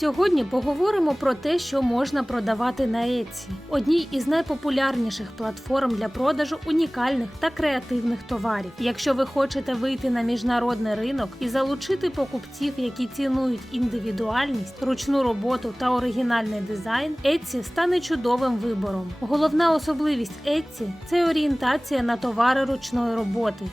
Сьогодні поговоримо про те, що можна продавати на Etsy, одній із найпопулярніших платформ для продажу унікальних та креативних товарів. Якщо ви хочете вийти на міжнародний ринок і залучити покупців, які цінують індивідуальність, ручну роботу та оригінальний дизайн, Etsy стане чудовим вибором. Головна особливість Etsy – це орієнтація на товари ручної роботи,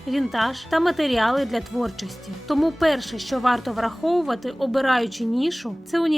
вінтаж та матеріали для творчості. Тому перше, що варто враховувати, обираючи нішу, це унікальність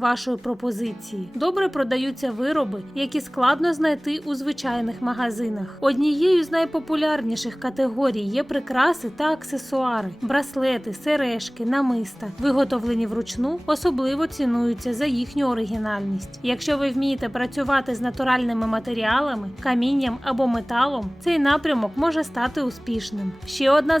вашої пропозиції. Добре продаються вироби, які складно знайти у звичайних магазинах. Однією з найпопулярніших категорій є прикраси та аксесуари, браслети, сережки, намиста, виготовлені вручну, особливо цінуються за їхню оригінальність. Якщо ви вмієте працювати з натуральними матеріалами, камінням або металом, цей напрямок може стати успішним. Ще одна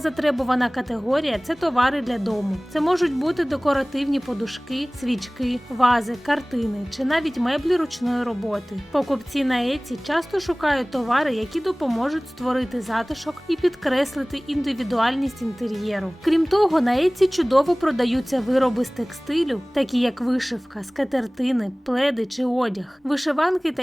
затребувана категорія це товари для дому. Це можуть бути декоративні подушки, свічки, вази, картини чи навіть меблі ручної роботи. Покупці на Еці часто шукають товари, які допоможуть створити затишок і підкреслити індивідуальність інтер'єру. Крім того, на Еці чудово продаються вироби з текстилю, такі як вишивка, скатертини, пледи чи одяг. Вишиванки та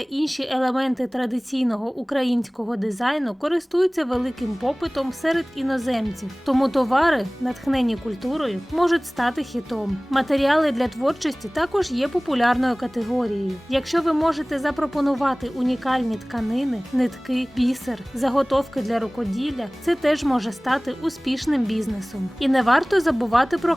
інші елементи традиційного українського дизайну користуються великим попитом серед іноземців, тому товари, натхнені культурою, можуть стати хітом. Матеріали для творчості також є популярною категорією. Якщо ви можете запропонувати унікальні тканини, нитки, бісер, заготовки для рукоділля, це теж може стати успішним бізнесом. І не варто забувати про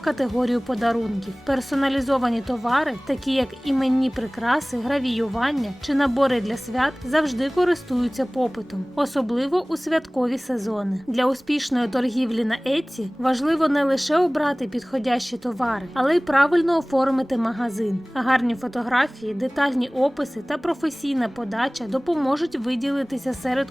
категорію подарунків. Персоналізовані товари, такі як іменні прикраси, гравіювання чи набори для свят, завжди користуються попитом, особливо у святкові сезони. Для успішної торгівлі на Etsy важливо не лише обрати підходящі товари, але й правильно оформити магазин. Гарні фотографії, детальні описи та професійна подача допоможуть виділитися серед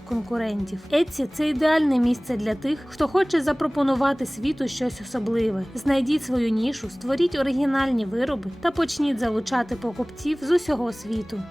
конкурентів. Etsy – це ідеальне місце для тих, хто хоче запропонувати світу щось особливе. Знайдіть свою нішу, створіть оригінальні вироби та почніть залучати покупців з усього світу.